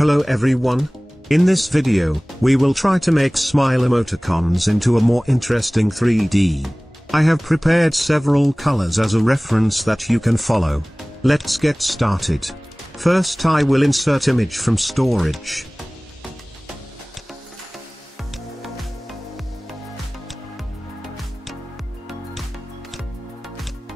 Hello everyone. In this video, we will try to make smile emoticons into a more interesting 3D. I have prepared several colors as a reference that you can follow. Let's get started. First I will insert image from storage.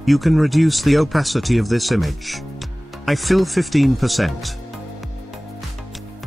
You can reduce the opacity of this image. I fill 15%.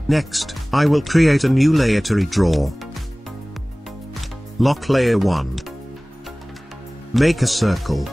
Next, I will create a new layer to redraw. Lock layer 1. Make a circle.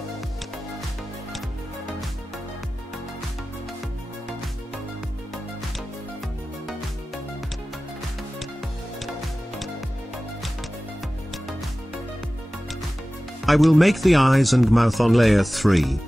I will make the eyes and mouth on layer 3.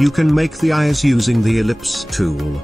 You can make the eyes using the ellipse tool.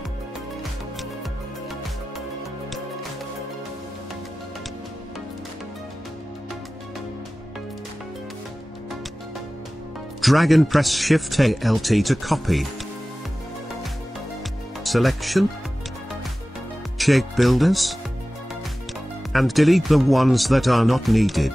Drag and press Shift ALT to copy. Selection. Shape builders. And delete the ones that are not needed.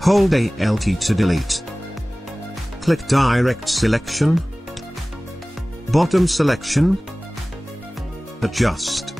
Hold ALT to delete. Click Direct Selection. Bottom selection. Adjust.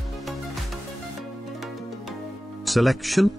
Selection.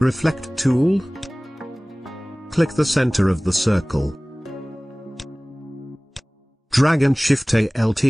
Reflect tool. Click the center of the circle. Drag and shift ALT.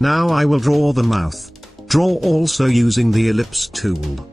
Now I will draw the mouth. Draw also using the ellipse tool.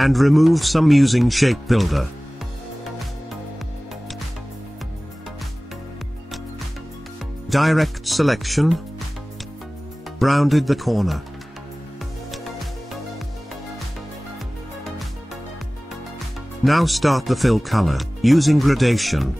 And remove some using Shape Builder. Direct selection. Rounded the corner. Now start the fill color, using gradation.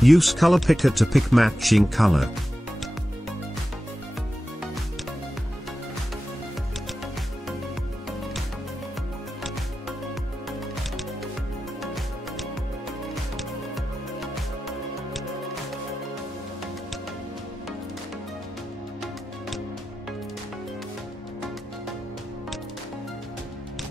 Use color picker to pick matching color.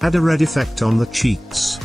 Add a red effect on the cheeks.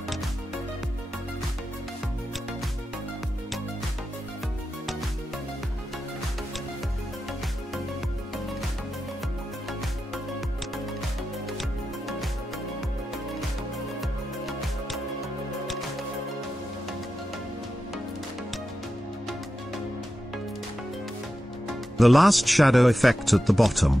The last shadow effect at the bottom.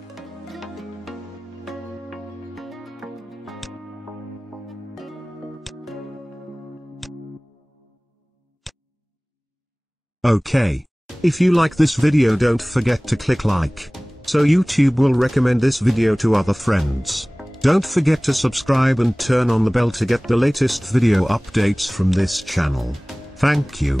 Okay. If you like this video don't forget to click like. So YouTube will recommend this video to other friends. Don't forget to subscribe and turn on the bell to get the latest video updates from this channel. Thank you.